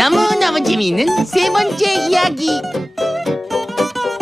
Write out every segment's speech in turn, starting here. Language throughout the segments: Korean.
너무너무 재미있는 세 번째 이야기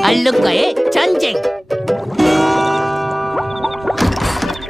얼룩과의 전쟁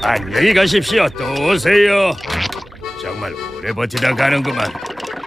안녕히 가십시오. 또 오세요. 정말 오래 버티다 가는구만.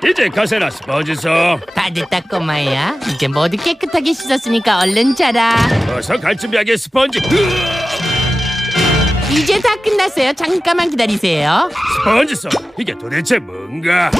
이제 가세나 스퍼지서 다 됐다 꼬마야 이제 모두 깨끗하게 씻었으니까 얼른 자라 어서 갈 준비하게 스펀지. 이제 다 끝났어요 잠깐만 기다리세요 스펀지서 이게 도대체 뭔가?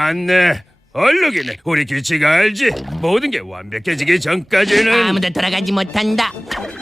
맞네. 얼룩이네. 우리 규칙 알지? 모든 게 완벽해지기 전까지는 아무도 돌아가지 못한다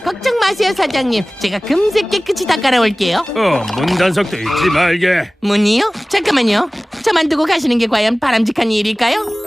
걱정 마세요 사장님 제가 금세 깨끗이 닦아라 올게요 어 문단속도 잊지 말게. 문이요? 잠깐만요 저만 두고 가시는 게 과연 바람직한 일일까요?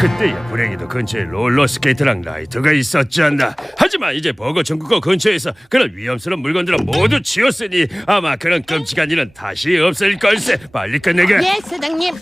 그때야 불행히도 근처에 롤러스케이트랑 라이터가 있었잖아. 하지만 이제 버거 전국거 근처에서 그런 위험스러운 물건들은 모두 치웠으니 아마 그런 끔찍한 일은 다시 없을 걸세. 빨리 끝내게. 예 사장님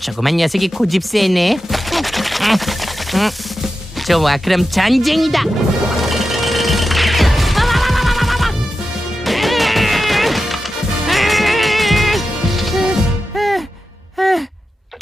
조그만 녀석이 고집 세네 좋아 그럼 전쟁이다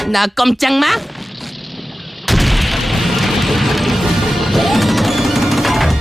나 꼼짝 마.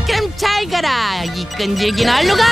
그럼 잘 가라 이 끈질긴 얼루가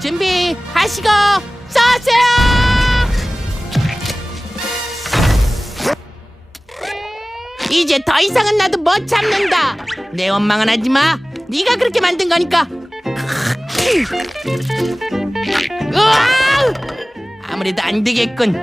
준비하시고 쏘세요. 이제 더 이상은 나도 못 참는다. 내 원망은 하지 마. 네가 그렇게 만든 거니까. 으아! 아무래도 안 되겠군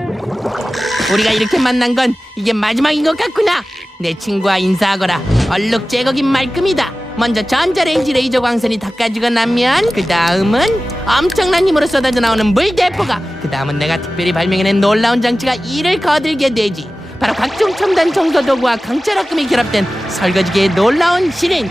우리가 이렇게 만난 건 이게 마지막인 것 같구나. 내 친구와 인사하거라. 얼룩 제거긴 말끔이다. 먼저 전자레인지 레이저 광선이 닦아주고 나면 그 다음은 엄청난 힘으로 쏟아져 나오는 물 대포가 그 다음은 내가 특별히 발명해낸 놀라운 장치가 이를 거들게 되지. 바로 각종 첨단 청소 도구와 강철학금이 결합된 설거지계의 놀라운 실인.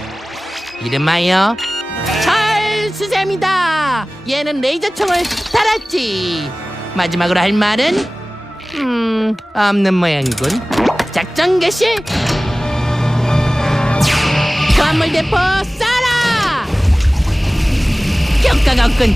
이름하여 철수세입니다. 얘는 레이저 총을 달았지. 마지막으로 할 말은 음, 없는 모양이군. 작전 개시. 화물 대포 쏴라. 효과가 없군.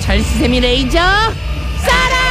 철수세미 레이저 쏴라.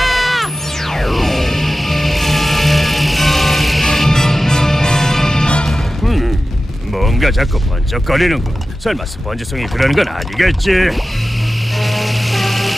뭔가 자꾸 번쩍거리는군. 설마 스펀지송이 그러는 건 아니겠지?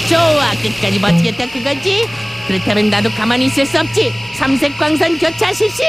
좋아, 끝까지 버티겠다 그거지? 그렇다면 나도 가만히 있을 수 없지. 삼색 광선 교차 실시.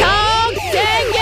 더 세게.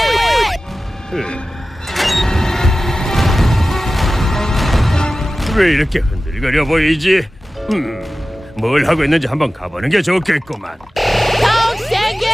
왜 이렇게 흔들거려 보이지? 음, 뭘 하고 있는지 한번 가보는 게 좋겠구만. 더 세게.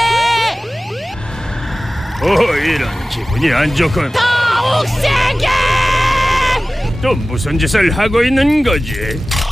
오, 이런 기분이 안 좋군. 더욱 세게. 또 무슨 짓을 하고 있는 거지?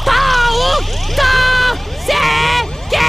더욱 더 세게.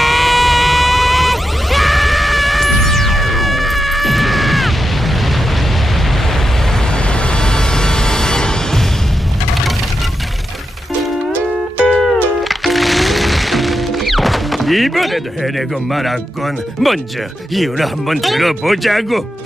이번에도 해내고 말았군. 먼저 이유를 한번 들어보자고.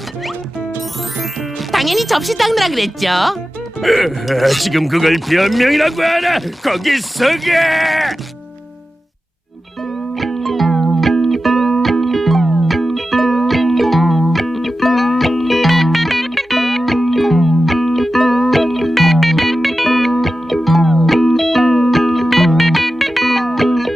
당연히 접시 닦느라 그랬죠. 으, 지금 그걸 변명이라고 하나? 거기 서게!